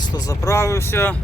кінець то заправився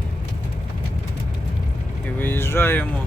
і виїжджаємо.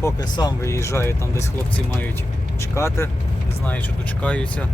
Поки сам виїжджаю, там десь хлопці мають чекати, не знаю, чи дочекаються,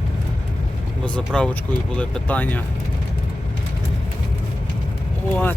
бо з заправочкою були питання. От,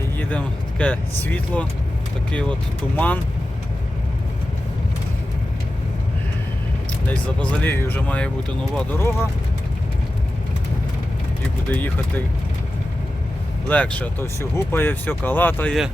і їдемо таке світло, такий от туман. Десь за Базалією вже має бути нова дорога. І буде їхати легше, а то все гупає, все калатає,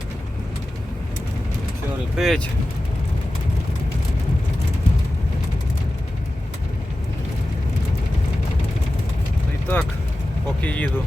все репить. Та І так, поки їду.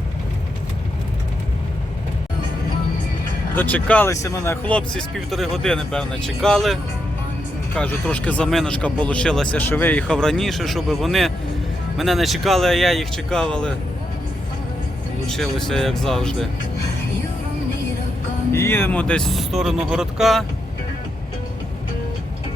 Дочекалися мене хлопці з півтори години, певно, чекали. Кажу, трошки заминочка вийшла, що виїхав раніше, щоб вони мене не чекали, а я їх чекав, але вийшло як завжди. Їдемо десь в сторону городка.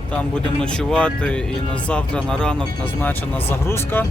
Там будемо ночувати і на завтра на ранок назначена загрузка.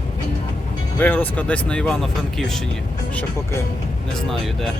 Вигрузка десь на Івано-Франківщині. Ще поки не знаю де.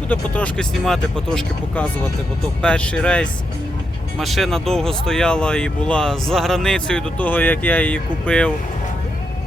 Буду потрошки знімати, потрошки показувати, бо то перший рейс. Машина довго стояла і була за границею до того, як я її купив.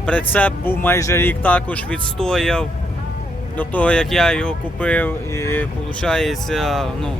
Прицеп був майже рік також відстояв до того, як я його купив. І виходить, ну,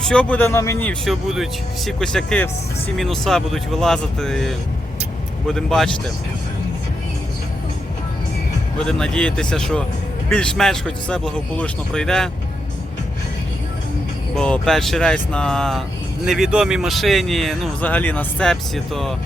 все буде на мені, все будуть, всі косяки, всі мінуса будуть вилазити. І будемо бачити. Будемо надіятися, що більш-менш хоч все благополучно пройде. Бо перший рейс на невідомій машині, ну взагалі на сцепсі, то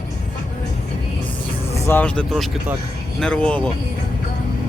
завжди трошки так нервово.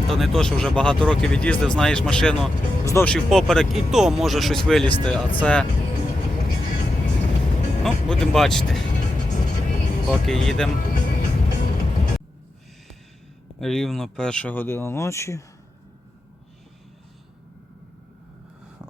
То не то, що вже багато років від'їздив, знаєш машину вздовж і впоперек, і то може щось вилізти, а це. Ну, будемо бачити. Поки їдемо. Рівно перша година ночі.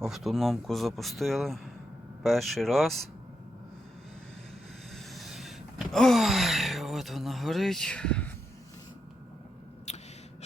Автономку запустили. Перший раз. Ой, от вона горить.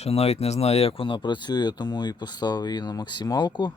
Ще навіть не знаю, як вона працює, тому і поставив її на максималку.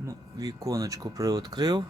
Ну, віконечко приоткрив.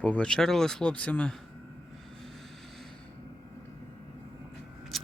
Повечеряли з хлопцями.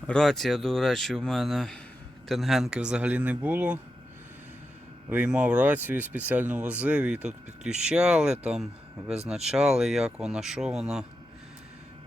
Рація, до речі, в мене тенгенки взагалі не було. Виймав рацію, спеціально возив, її тут підключали, там визначали, як вона, що вона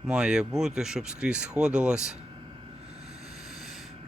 має бути, щоб скрізь сходилась.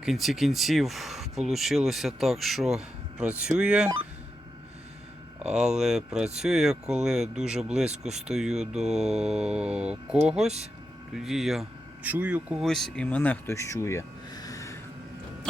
В кінці кінців вийшло так, що працює, але працює, коли дуже близько стою до когось, тоді я чую когось і мене хтось чує.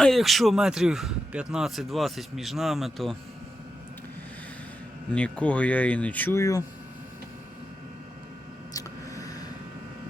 А якщо метрів 15-20 між нами, то нікого я і не чую.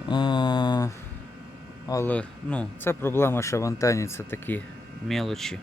А, але ну, це проблема ще в антені, це такі мелочі.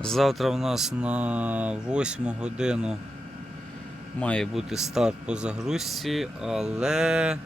Завтра в нас на 8 годину має бути старт по загрузці, але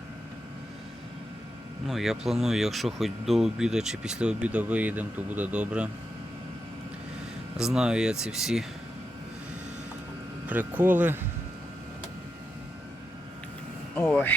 ну, я планую, якщо хоч до обіду чи після обіду виїдемо, то буде добре. Знаю я ці всі приколи. Ой.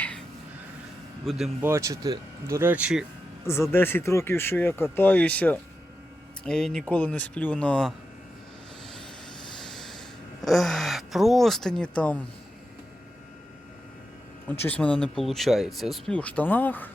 Будемо бачити. До речі, за 10 років, що я катаюся, я ніколи не сплю на простині там. Щось в мене не виходить. Я сплю в штанах,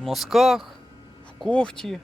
носках, в кофті.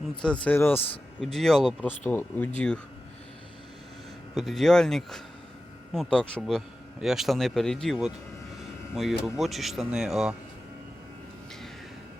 Ну, це цей раз одіяло просто вдів під одіяльник. Ну так, щоб я штани передів, от мої робочі штани, а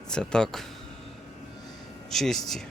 це так чисті.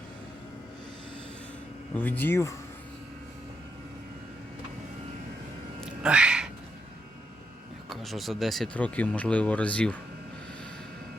Вдів. Ах. Я кажу, за 10 років, можливо, разів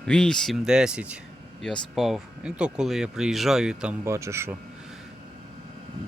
8-10 я спав. І то коли я приїжджаю і там бачу, що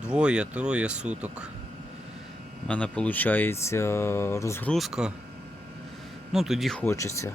двоє-троє суток. У мене виходить розгрузка. Ну тоді хочеться.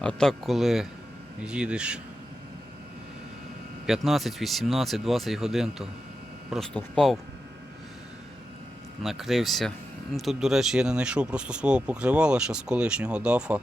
А так, коли їдеш 15, 18, 20 годин, то просто впав, накрився. Ну, Тут, до речі, я не знайшов просто свого покривала ще з колишнього дафа.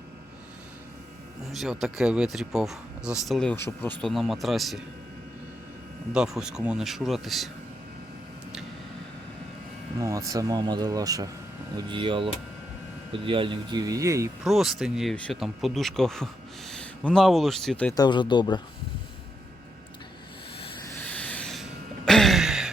Взяв таке витріпав, застелив, щоб просто на матрасі дафовському не шуратись. Ну, а це мама дала ще одіяло. Одіяльник в є, і простині, і все там подушка в, наволочці, та й те вже добре.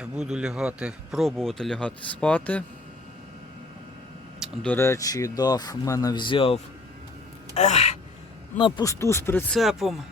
Буду лягати, пробувати лягати спати. До речі, дав мене взяв на пусту з прицепом.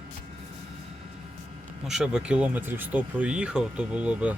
Ну, ще би кілометрів 100 проїхав, то було би,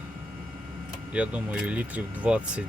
я думаю, літрів 22.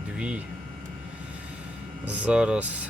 Зараз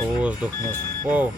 воздух у нас впав.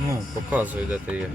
Ну, показує, де ти є.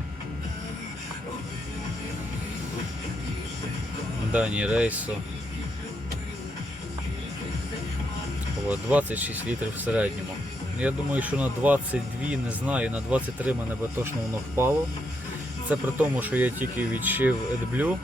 Дані рейсу. 26 літрів в середньому. Я думаю, що на 22, не знаю, на 23 мене би точно воно впало. Це при тому, що я тільки відшив AdBlue.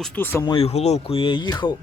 Пусту самою головкою я їхав.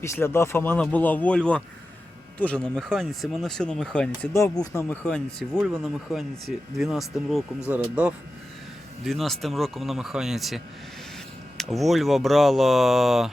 Після дафа в мене була Volvo. Теж на механіці, в мене все на механіці. Дав був на механіці, Volvo на механіці 12 роком, зараз дав 12 роком на механіці. Volvo брала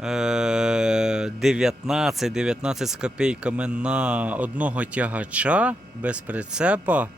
е, 19, 19 з копійками на одного тягача без прицепа.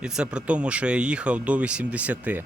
І це при тому, що я їхав до 80. Е,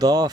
дав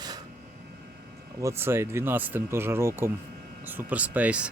оцей 12 теж роком Суперспейс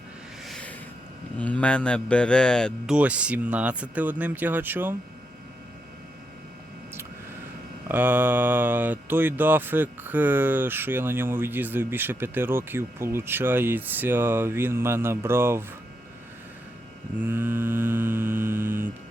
мене бере до 17 одним тягачом. А, той дафик, е, що я на ньому від'їздив більше 5 років, получається, він мене брав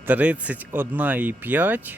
31,5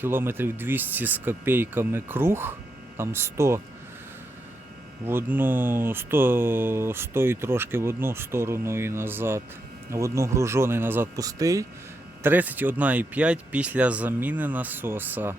кілометрів 200 з копійками круг, там 100 в одну 100, 100 і трошки в одну сторону і назад, в одну гружений назад пустий. 31,5 після заміни насоса.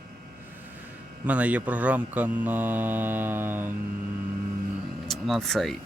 У мене є програмка на, на цей.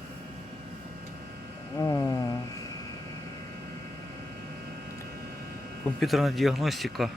Комп'ютерна діагностика.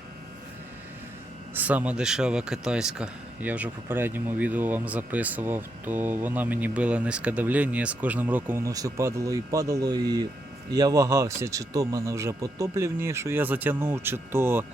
Сама дешева китайська. Я вже в попередньому відео вам записував, то вона мені била низьке давлення, з кожним роком воно все падало і падало, і я вагався, чи то в мене вже потоплівні, що я затягнув, чи то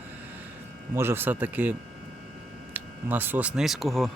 може все-таки насос низького.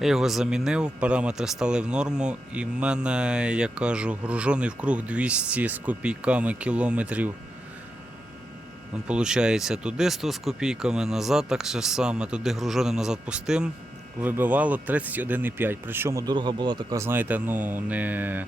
Я його замінив, параметри стали в норму, і в мене, я кажу, гружений в круг 200 з копійками кілометрів. Він Получається туди 100 з копійками, назад так же саме, туди груженим назад пустим. Вибивало 31,5. Причому дорога була така, знаєте, ну не,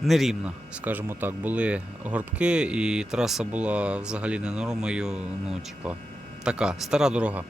не рівна, скажімо так. Були горбки і траса була взагалі не нормою. Ну, типа, така стара дорога.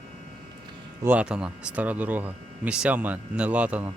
Латана, стара дорога. Місцями не латана.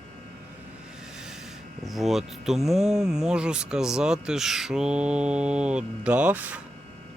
Вот. Тому можу сказати, що DAF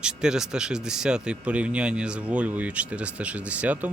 460 в порівнянні з Volvo 460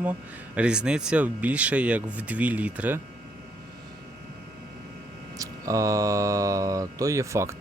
різниця більше як в 2 літри. А, то є факт.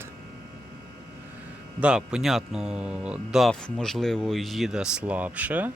Да, понятно, DAF, можливо, їде слабше.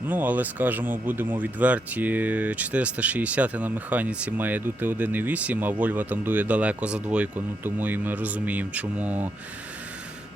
Ну, але скажімо, будемо відверті, 460 на механіці має дути 1,8, а Volvo там дує далеко за двойку, ну тому і ми розуміємо, чому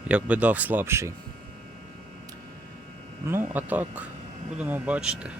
якби дав слабший. Ну, а так, будемо бачити.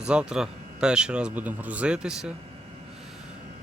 Завтра перший раз будемо грузитися.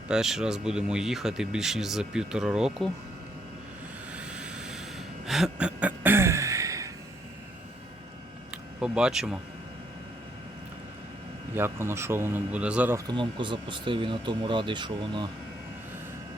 Перший раз будемо їхати більш ніж за півтора року. Побачимо. Як воно, що воно буде. Зараз автономку запустив і на тому радий, що вона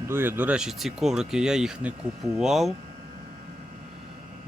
дує. До речі, ці коврики я їх не купував.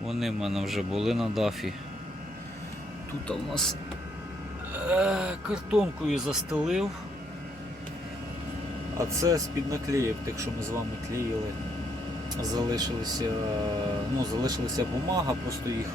Вони в мене вже були на дафі. Тут у нас е, картонкою застелив. А це з-під наклеїв, тих, що ми з вами клеїли. Залишилися, ну, залишилася бумага, просто їх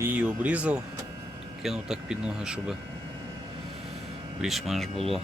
її обрізав, кинув так під ноги, щоб більш-менш було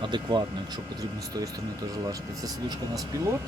адекватно, якщо потрібно з тої сторони теж лажити. Це сидушка у нас пілот.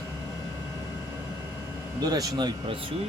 До речі, навіть працює,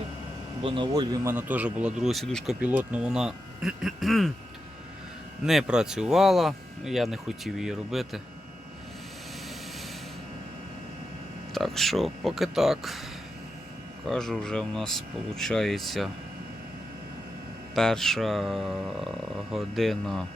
бо на Вольві в мене теж була друга сідушка пілот, але вона не працювала, я не хотів її робити. Так що, поки так. Кажу, вже в нас виходить перша година,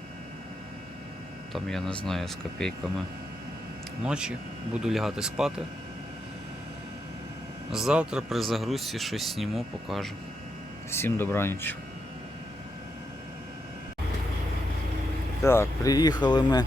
там я не знаю, з копійками ночі. Буду лягати спати. Завтра при загрузці щось зніму, покажу. Всім добраніч. Так, приїхали ми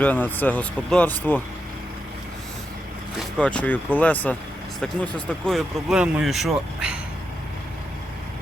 вже на це господарство. Підкачую колеса. Стикнувся з такою проблемою, що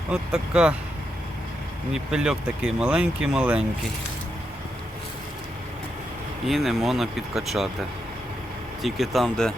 от така ніпельок такий маленький-маленький. І не можна підкачати. Тільки там, де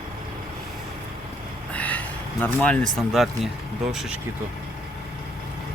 нормальні стандартні дошечки, то,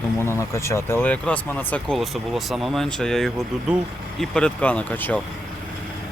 то можна накачати. Але якраз в мене це колесо було саме менше, я його додув і передка накачав.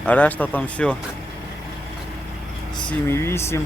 А решта там все 7,8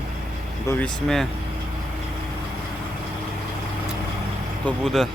до 8. То буде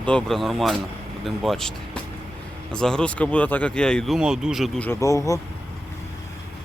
добре, нормально, будемо бачити. Загрузка буде так, як я і думав, дуже-дуже довго.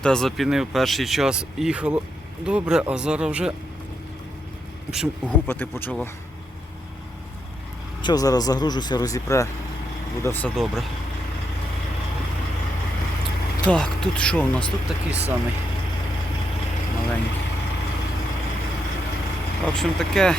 Та запінив перший час їхало добре, а зараз вже в общем, гупати почало. Що зараз загружуся, розіпре, буде все добре. Так, тут що у нас? Тут такий самий маленький. В общем таке.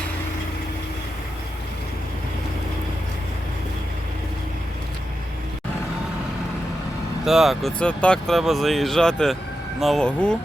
Так, оце так треба заїжджати на вагу.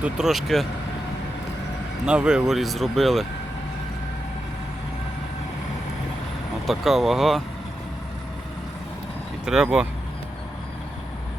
Тут трошки на виворі зробили. Отака вага. І треба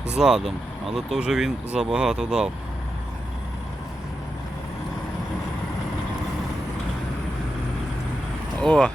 задом, але то вже він забагато дав. О,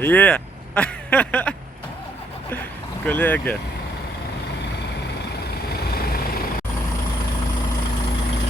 є! Колеги!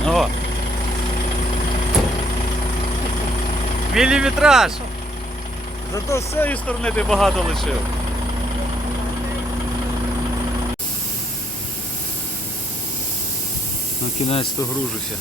О! Міліметраж! Зато з цієї сторони ти багато лишив. На кінець то гружуся.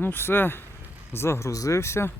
Ну все, загрузився.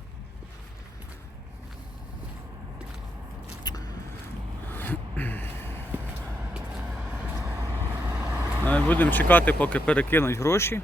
Е, Будемо чекати, поки перекинуть гроші.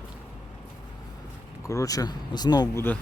Коротше, знов буде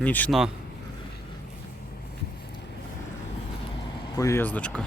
нічна поїздочка.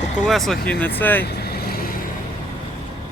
По колесах і не цей.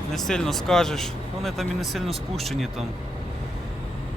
Не сильно скажеш. Вони там і не сильно спущені там.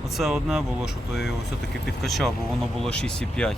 Оце одне було, що то я його все-таки підкачав, бо воно було 6,5.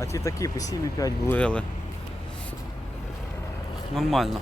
А ті такі по 7,5 були, але нормально.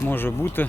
Може бути.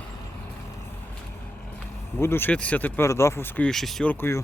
Буду вчитися тепер дафовською шістеркою.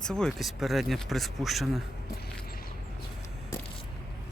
Це во якесь переднє приспущене.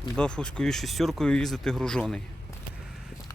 Дафовською шістеркою їздити гружений.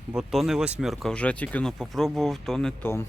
Бо то не восьмерка, вже тільки но попробував, то не то.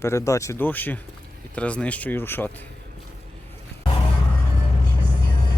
Передачі довші і треба з нижчої рушати.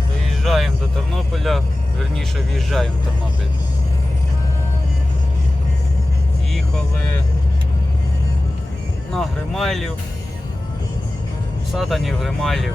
Доїжджаємо до Тернополя, верніше в'їжджаємо в Тернопіль. Їхали на Гримайлів, Сатанів, Гримайлів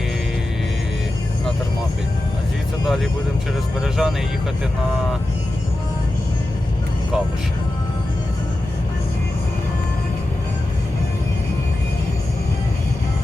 і на Тернопіль. А далі будемо через Бережани їхати на Калуш.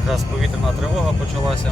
якраз повітряна тривога почалася.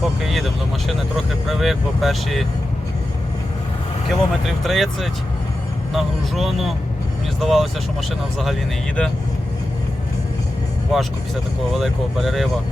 Поки їдемо до машини, трохи привик, бо перші кілометрів 30 нагружено. Мені здавалося, що машина взагалі не їде. Важко після такого великого перериву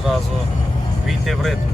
зразу війти в ритм.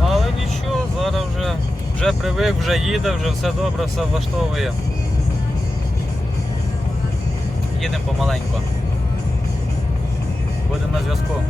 Але нічого, зараз вже, вже привик, вже їде, вже все добре, все влаштовує. Їдемо помаленьку. Будемо на зв'язку.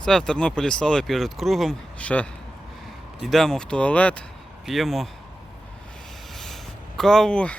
Все, в Тернополі стали перед кругом. Ще йдемо в туалет, п'ємо каву.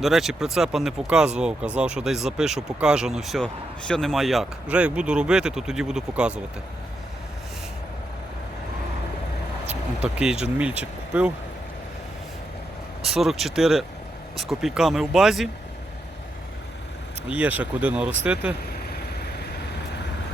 До речі, прицепа не показував, казав, що десь запишу, покажу, ну все, все нема як. Вже як буду робити, то тоді буду показувати. Такий дженмільчик купив. 44 з копійками в базі. Є ще куди наростити.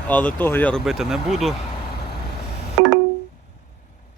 Але того я робити не буду.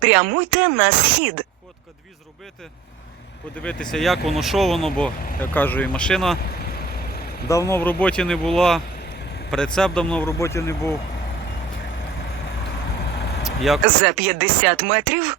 Прямуйте на схід. Фотка дві зробити, подивитися, як воно, що воно, бо я кажу, і машина давно в роботі не була, прицеп давно в роботі не був. Як... За 50 метрів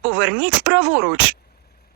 поверніть праворуч.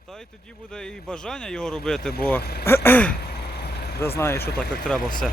Та й тоді буде і бажання його робити, бо вже знаю, що так як треба все.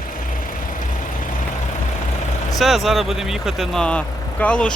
Все, зараз будемо їхати на Калуш.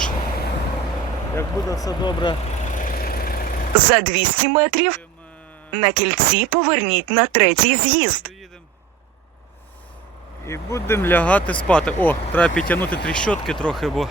Як буде все добре. За 200 метрів на кільці поверніть на третій з'їзд. І будемо лягати спати. О, треба підтягнути тріщотки трохи, бо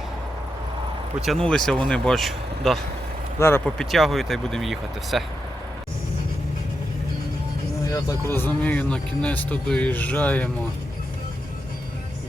потягнулися вони, бачу. Да. Зараз попідтягую та й будемо їхати. Все. Ну, я так розумію, на кінець то доїжджаємо.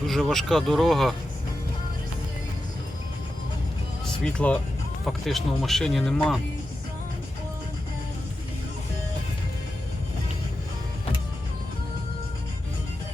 Дуже важка дорога. Світла фактично в машині нема.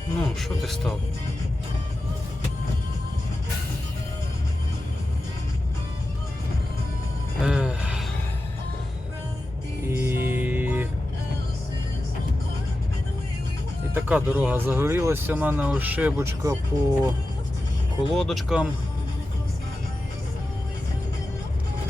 Ну, що ти став? Така дорога загорілася в мене ошибочка по колодочкам.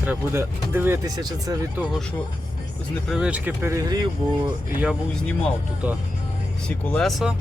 Треба буде дивитися, чи це від того, що з непривички перегрів, бо я був знімав тут всі колеса.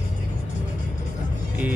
І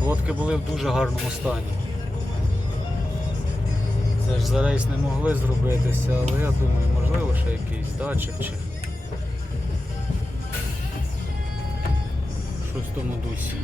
колодки були в дуже гарному стані. Це ж за рейс не могли зробитися, але я думаю, можливо ще якийсь датчик чи щось в тому дусі.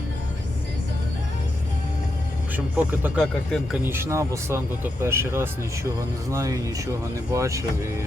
Общем, поки така картинка нічна, бо сам тут перший раз нічого не знаю, нічого не бачив і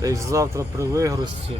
десь завтра при вигрузці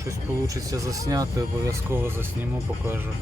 щось вийде засняти, обов'язково засніму, покажу.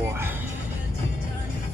О.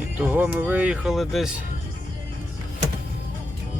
І того ми виїхали десь.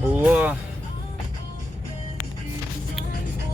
Була.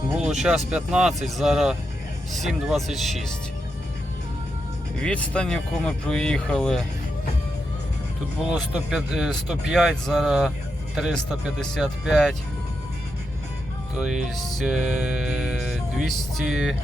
Було час 15, зараз 7.26. Відстань, яку ми проїхали. Тут було 105, е, 105 зараз 355. То есть е, 200,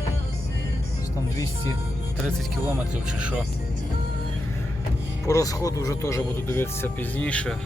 там 230 кілометрів чи що. По розходу вже теж буду дивитися пізніше.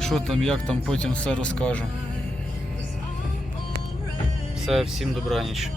Що там, як там, потім все розкажу. Все, всім добраніч.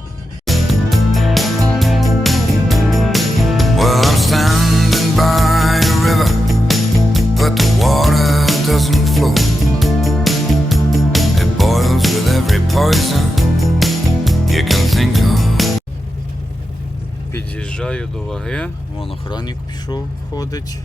Під'їжджаю до ваги, вон охранник пішов, ходить,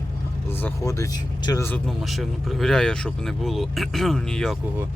заходить через одну машину, перевіряє, щоб не було ніякого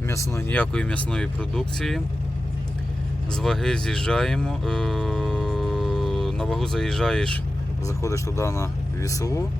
м'ясної, ніякої м'ясної продукції. З ваги з'їжджаємо. е, На вагу заїжджаєш, заходиш туди на вісову.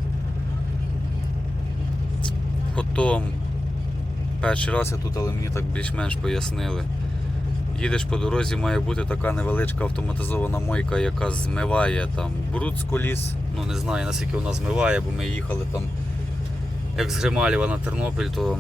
Потім перший раз я тут, але мені так більш-менш пояснили. Їдеш по дорозі, має бути така невеличка автоматизована мойка, яка змиває там бруд з коліс. Ну не знаю наскільки вона змиває, бо ми їхали там як з Грималєва на Тернопіль, то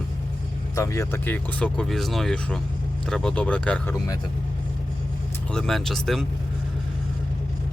там є такий кусок об'їзної, що треба добре керхеру мити. Але менше з тим.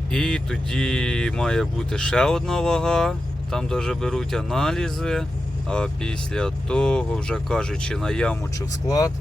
І тоді має бути ще одна вага, там даже беруть аналізи, а після того вже кажуть, чи на яму, чи в склад.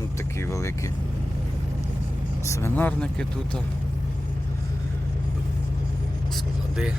Ну, такі великі свинарники тут. Склади.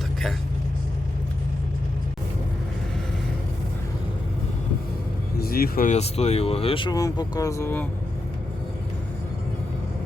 Таке. З'їхав я з тої ваги, що вам показував.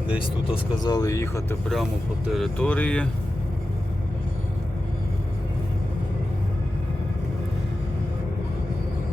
Десь тут сказали їхати прямо по території.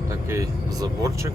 Такий заборчик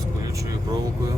з колючою проволокою.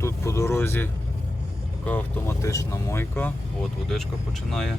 Тут по дорозі така автоматична мойка. От водичка починає.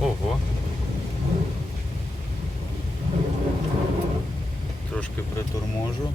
Ого. Трошки приторможу.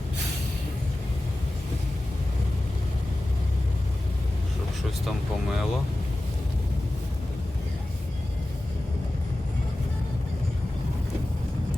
Щоб щось там помило.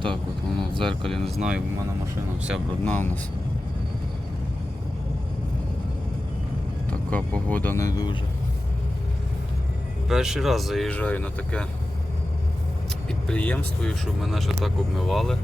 Так, от воно в дзеркалі не знаю, в мене машина вся брудна у нас. Така погода не дуже. Перший раз заїжджаю на таке підприємство і щоб мене ще так обмивали.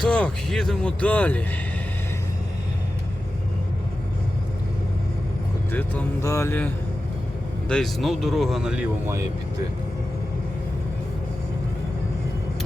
Так, їдемо далі. Куди там далі? Десь знов дорога наліво має піти.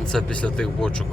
Це після тих бочок.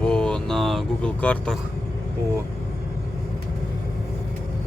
Бо на Google картах по,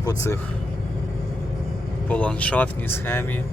по цих по ландшафтній схемі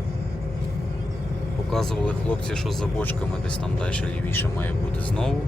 показували хлопці, що за бочками десь там далі лівіше має бути знову.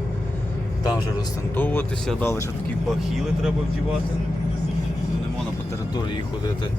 Там вже розтентовуватися, далі ще такі бахіли треба вдівати. Не можна по території ходити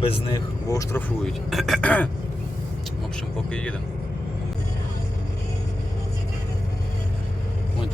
без них, бо штрафують. В общем, поки їдемо.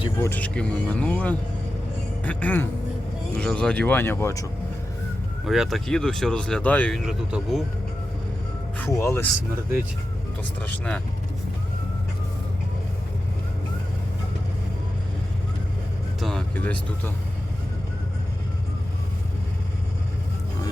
Ті бочечки ми минули. Вже взаді Ваня бачу. Бо я так їду, все розглядаю, він же тут був. Фу, але смердить, то страшне. Так, і десь тут.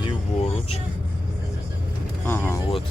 Ліворуч. Ага, от.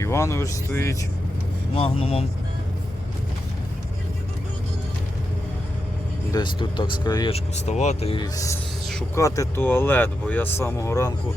Іванович стоїть магнумом. Десь тут так з краєчку вставати і шукати туалет, бо я з самого ранку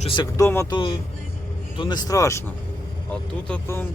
щось як вдома, то, то не страшно. А тут а там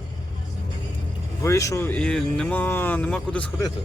вийшов і нема, нема куди сходити.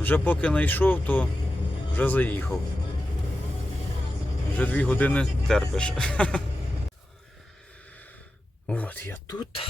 Вже поки знайшов, то вже заїхав. Вже дві години терпиш. От я тут.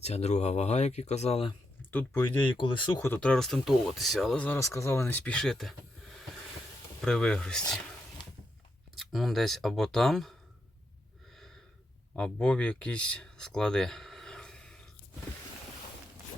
Ця друга вага, як і казали. Тут, по ідеї, коли сухо, то треба розтентовуватися, але зараз сказали не спішити при вигрузці. Вон десь або там, або в якісь склади.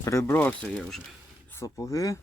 Прибрався я вже сапоги.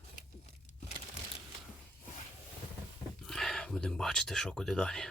Будемо бачити, що куди далі.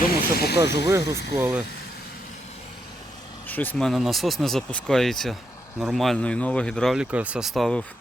Думаю, що покажу вигрузку, але щось в мене насос не запускається нормально і нова гідравліка все ставив.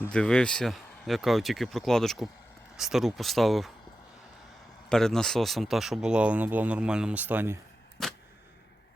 Дивився, яка тільки прокладочку стару поставив перед насосом, та що була, вона була в нормальному стані.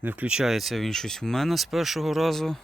Не включається він щось в мене з першого разу.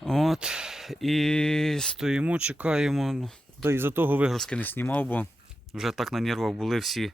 От. І стоїмо, чекаємо. Ну, Та і за того вигрузки не знімав, бо вже так на нервах були всі.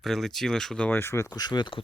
Прилетіли, що давай швидко-швидко.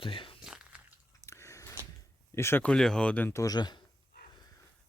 І ще колега один теж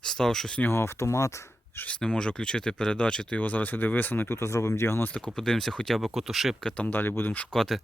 став, що з нього автомат, щось не може включити передачі, то його зараз сюди висунуть, тут зробимо діагностику, подивимося хоча б кут ошибки, там далі будемо шукати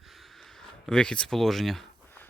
вихід з положення.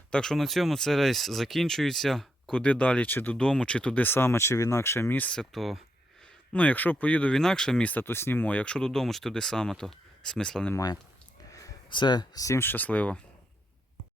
Так що на цьому цей рейс закінчується. Куди далі, чи додому, чи туди саме, чи в інакше місце, то. Ну, якщо поїду в інакше місце, то снімо. Якщо додому, чи туди саме, то смисла немає. Все, всім щасливо.